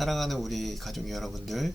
사랑하는 우리 가족 여러분들,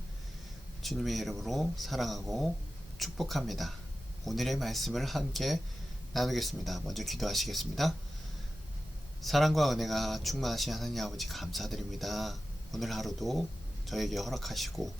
주님의 이름으로 사랑하고 축복합니다. 오늘의 말씀을 함께 나누겠습니다. 먼저 기도하시겠습니다. 사랑과 은혜가 충만하신 하나님 아버지 감사드립니다. 오늘 하루도 저에게 허락하시고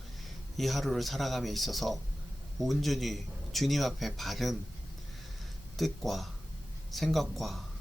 이 하루를 살아감에 있어서 온전히 주님 앞에 바른 뜻과 생각과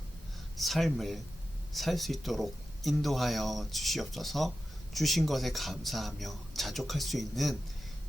삶을 살 수 있도록 인도하여 주시옵소서 주신 것에 감사하며 자족할 수 있는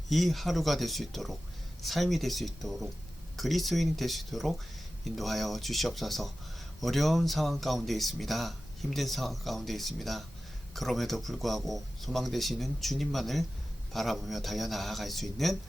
이 하루가 될 수 있도록 삶이 될 수 있도록 그리스도인이 될 수 있도록 인도하여 주시옵소서 어려운 상황 가운데 있습니다. 힘든 상황 가운데 있습니다. 그럼에도 불구하고 소망 되시는 주님만을 바라보며 달려나아갈 수 있는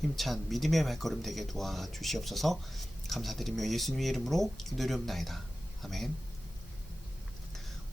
힘찬 믿음의 발걸음 되게 도와 주시옵소서 감사드리며 예수님의 이름으로 기도드리옵나이다. 아멘.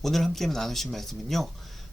오늘 함께 나누신 말씀은요.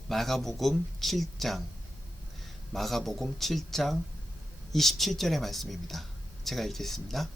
마가복음 7장 마가복음 7장 27절의 말씀입니다. 제가 읽겠습니다.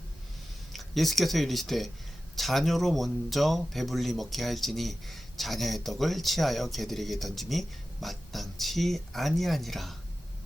예수께서 이르시되 자녀로 먼저 배불리 먹게 할지니 자녀의 떡을 취하여 개들에게 던짐이 마땅치 아니하니라.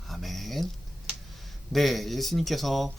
아멘. 네, 예수님께서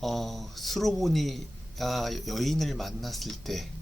어, 스로보니아 여인을 만났을 때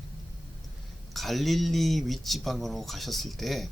갈릴리 윗지방으로 가셨을 때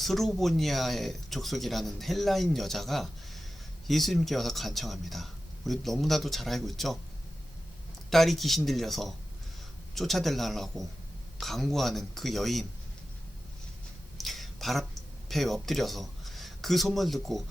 스로보니아의 족속이라는 헬라인 여자가 예수님께 와서 간청합니다. 우리 너무나도 잘 알고 있죠? 딸이 귀신 들려서 쫓아달라고 강구하는 그 여인 발 앞에 엎드려서 그 소문을 듣고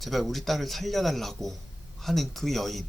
제발 우리 딸을 살려달라고 하는 그 여인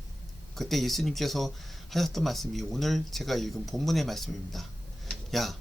그때 예수님께서 하셨던 말씀이 오늘 제가 읽은 본문의 말씀입니다. 야,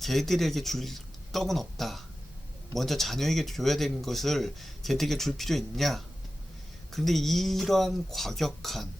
걔들에게 줄 떡은 없다. 먼저 자녀에게 줘야 되는 것을 걔들에게 줄 필요 있냐? 그런데 이러한 과격한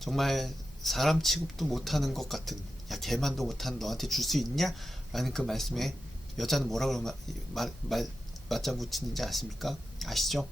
정말 사람 취급도 못하는 것 같은 야 개만도 못한 너한테 줄 수 있냐? 라는 그 말씀에 여자는 뭐라고 마, 말, 말, 맞장구 치는지 아십니까? 아시죠?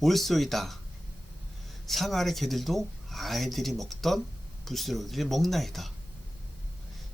올소이다. 상 아래 개들도 아이들이 먹던 부스러기를 먹나이다.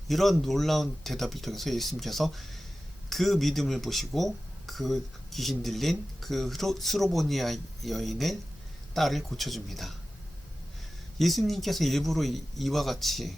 이런 놀라운 대답을 통해서 예수님께서 그 믿음을 보시고 그 귀신 들린 그 스로보니아 여인의 딸을 고쳐줍니다. 예수님께서 일부러 이와 같이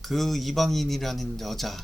그 이방인이라는 여자,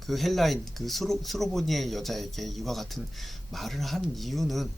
그 헬라인, 그 스로, 스로보니아 여자에게 이와 같은 말을 한 이유는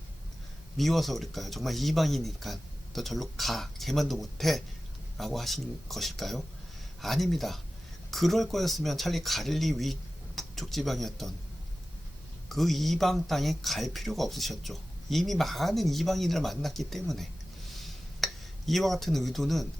미워서 그럴까요? 정말 이방이니까 너 절로 가, 개만도 못해 라고 하신 것일까요? 아닙니다. 그럴 거였으면 차라리 가릴리 위 북쪽 지방이었던 그 이방 땅에 갈 필요가 없으셨죠. 이미 많은 이방인을 만났기 때문에 이와 같은 의도는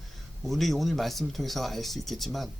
우리 오늘 말씀을 통해서 알 수 있겠지만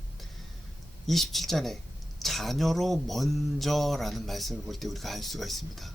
27절에 자녀로 먼저라는 말씀을 볼 때 우리가 알 수가 있습니다.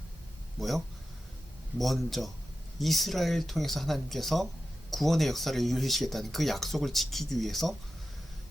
뭐요? 먼저 이스라엘 통해서 하나님께서 구원의 역사를 이루시겠다는 그 약속을 지키기 위해서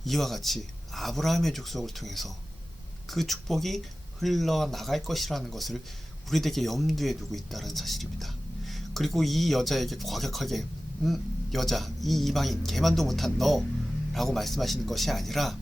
이와 같이 아브라함의 족속을 통해서 그 축복이 흘러나갈 것이라는 것을 우리에게 염두에 두고 있다는 사실입니다. 그리고 이 여자에게 과격하게 음, 여자, 이 이방인, 개만도 못한 너 라고 말씀하시는 것이 아니라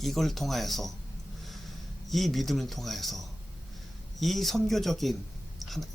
이걸 통하여서 이 믿음을 통하여서 이 선교적인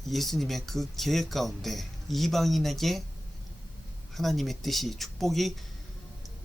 예수님의 그 계획 가운데 이방인에게 하나님의 뜻이 축복이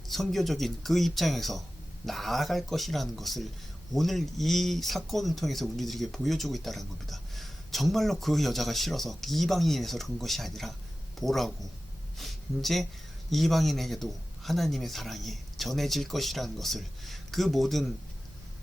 선교적인 그 입장에서 나아갈 것이라는 것을 오늘 이 사건을 통해서 우리들에게 보여주고 있다는 겁니다. 정말로 그 여자가 싫어서 이방인에서 그런 것이 아니라 보라고 이제 이방인에게도 하나님의 사랑이 전해질 것이라는 것을 그 모든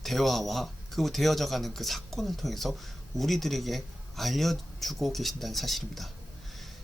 대화와 그 되어져가는 그 사건을 통해서 우리들에게 알려주고 계신다는 사실입니다.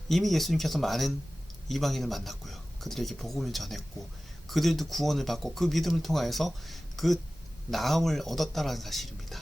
이미 예수님께서 많은 이방인을 만났고요. 그들에게 복음을 전했고 그들도 구원을 받고 그 믿음을 통하여서 그 나음을 얻었다라는 사실입니다.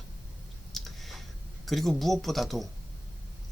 그리고 무엇보다도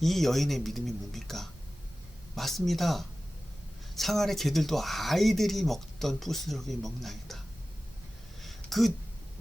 이 여인의 믿음이 뭡니까? 맞습니다. 상하의 개들도 아이들이 먹던 부스러기 먹나이다. 그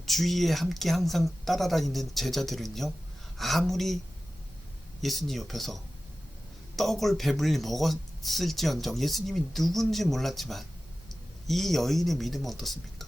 주위에 함께 항상 따라다니는 제자들은요, 아무리 예수님 옆에서 떡을 배불리 먹었을지언정 예수님이 누군지 몰랐지만 이 여인의 믿음은 어떻습니까?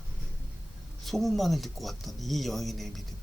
소문만을 듣고 왔던 이 여인의 믿음.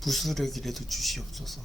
부스러기라도 주시옵소서.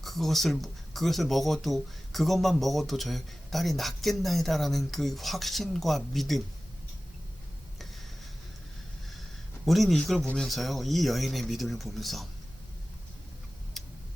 그것을 그것을 먹어도 그것만 먹어도 저의 딸이 낫겠나이다라는 그 확신과 믿음. 우리는 이걸 보면서요, 이 여인의 믿음을 보면서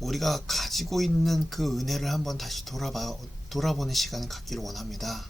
우리가 가지고 있는 그 은혜를 한번 다시 돌아봐 돌아보는 시간을 갖기를 원합니다.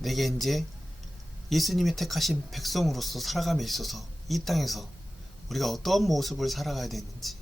내게 이제 예수님의 택하신 백성으로서 살아감에 있어서 이 땅에서 우리가 어떤 모습을 살아가야 되는지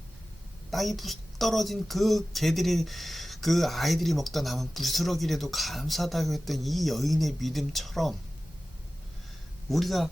땅이 부- 떨어진 그 개들이 그 아이들이 먹다 남은 부스러기라도 감사하다고 했던 이 여인의 믿음처럼 우리가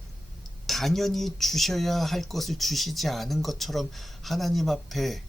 당연히 주셔야 할 것을 주시지 않은 것처럼 하나님 앞에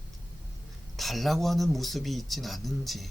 달라고 하는 모습이 있진 않은지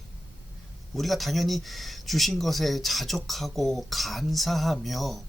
우리가 당연히 주신 것에 자족하고 감사하며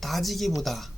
따지기보다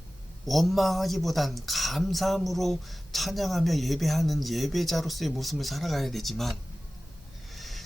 원망하기보단 감사함으로 찬양하며 예배하는 예배자로서의 모습을 살아가야 되지만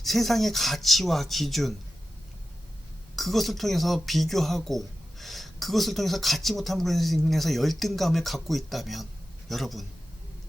세상의 가치와 기준 그것을 통해서 비교하고 그것을 통해서 갖지 못함으로 인해서 열등감을 갖고 있다면 여러분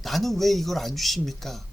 나는 왜 이걸 안 주십니까?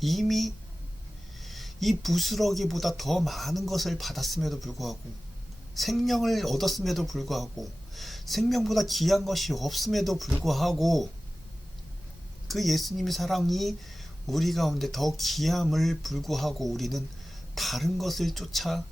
이미 이 부스러기보다 더 많은 것을 받았음에도 불구하고 생명을 얻었음에도 불구하고 생명보다 귀한 것이 없음에도 불구하고 그 예수님의 사랑이 우리 가운데 더 귀함을 불구하고 우리는 다른 것을 쫓아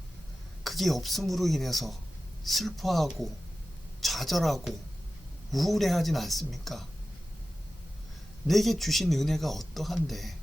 그게 없음으로 인해서 슬퍼하고 좌절하고 우울해하진 않습니까? 내게 주신 은혜가 어떠한데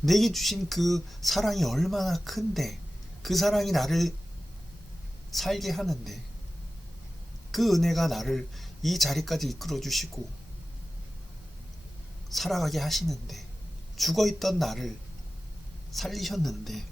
내게 주신 그 사랑이 얼마나 큰데 그 사랑이 나를 살게 하는데 그 은혜가 나를 이 자리까지 이끌어 주시고 살아가게 하시는데 죽어 있던 나를 살리셨는데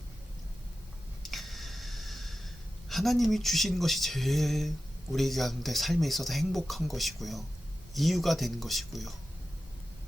하나님이 주신 것이 제일 우리 가운데 삶에 있어서 행복한 것이고요. 이유가 되는 것이고요.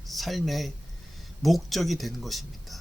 삶의 목적이 되는 것입니다.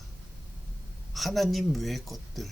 하나님 외의 것들,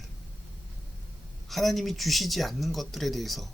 하나님이 주시지 않는 것들에 대해서,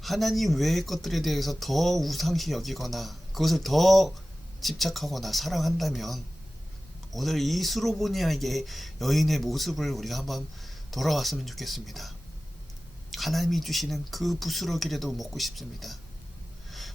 하나님 외의 것들에 대해서 더 우상시 여기거나, 그것을 더 집착하거나 사랑한다면, 오늘 이 수로보니아에게 여인의 모습을 우리가 한번 돌아왔으면 좋겠습니다. 하나님이 주시는 그 부스러기라도 먹고 싶습니다.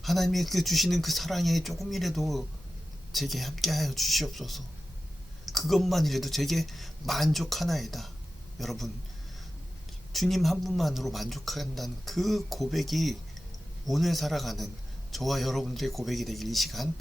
하나님이 그 주시는 그 사랑에 조금이라도 제게 함께하여 주시옵소서. 그것만이라도 제게 만족하나이다. 여러분, 주님 한 분만으로 만족한다는 그 고백이 오늘 살아가는 저와 여러분들의 고백이 되길 이 시간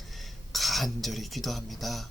간절히 기도합니다.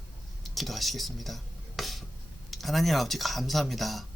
기도하시겠습니다. 하나님 아버지 감사합니다.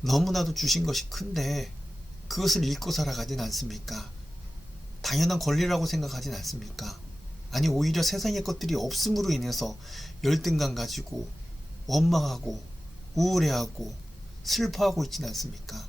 너무나도 주신 것이 큰데 그것을 잃고 살아가진 않습니까? 당연한 권리라고 생각하진 않습니까? 아니 오히려 세상의 것들이 없음으로 인해서 열등감 가지고 원망하고 우울해하고 슬퍼하고 있진 않습니까?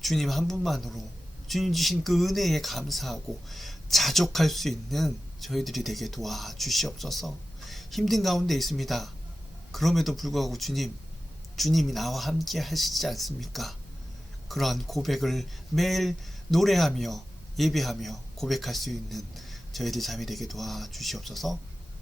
주님 한 분만으로 주님 주신 그 은혜에 감사하고 자족할 수 있는 저희들이 되게 도와 주시옵소서. 힘든 가운데 있습니다. 그럼에도 불구하고 주님, 주님이 나와 함께 하시지 않습니까? 그러한 고백을 매일 노래하며 예배하며 고백할 수 있는 저희들 잠이 되게 도와 주시옵소서.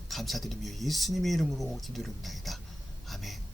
감사드리며 예수님의 이름으로 옵나이다. 아멘.